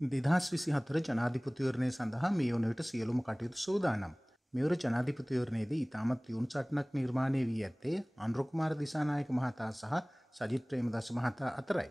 දෙදහස් විසි හතර ජනාධිපතිවරණය සඳහා මේ වනට සියලුම කටයුතු සූදානම්. මෙවර ජනාධිපතිවරණයේදී ඉතාමත් තියුණු සටනක් නිර්මාණය වී ඇත්තේ අන්රුකුමාර දිසානායක මහතා සහ සජිත් ප්‍රේමදශ මහතා අතරයි.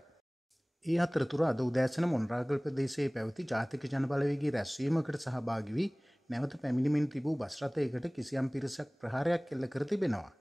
ඒ අතරතුර අද උදෑසන මොන්රාගල් ප්‍රදේශයේ පැවති ජාතික ජනබලවේගේ රැස්වීමකට සහභාගි වී නැවත පැමිණිමින් තිබූ බස්රථයකට කිසියම් පිරිසක් ප්‍රහාරයක් එල්ල කර තිබෙනවා.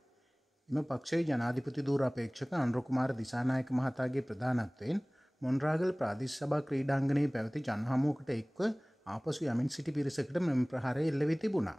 එම පක්ෂයේ ජනාධිපති දූර අපේක්ෂක අන්රුකුමාර දිසානායක මහතාගේ ප්‍රධානත්වයෙන් මොන්රාගල් ප්‍රාදිශ සභා ක්‍රීඩාංගනයේ පැවති ජනහමුවකට එක්ව ආපසු යමින් සිටි පිරිසකට මෙම ප්‍රහාරය එල්ලවෙ තිබුණා.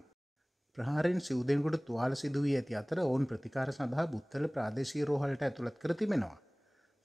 ප්‍රහාරෙන් සිවදෙන්කුට තුවාල සිදුවී ඇති අතර ඔවුන් ප්‍රතිකාර සඳහා බුත්තල ප්‍රාදේශී රෝහලට ඇතුළත් කර තිබෙනවා.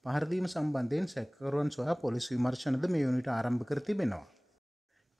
පහරදීම සම්බන්ධයෙන් සැකරුවන් සොයා පොලිස් විමර්ශනද මේ වනිට ආරම්භ කර තිබෙනවා.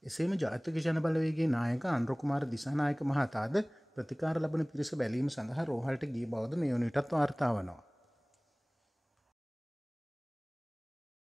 එසේම ජාතික ජනබලවේගේ නායක අන්ද්‍රකුමාර දිසානායක මහතාද ප්‍රතිකාර ලබන පිරිස බැලීම සඳහා රෝහලට ගී බවද මේ වනිටත් වාර්තාාවනවා.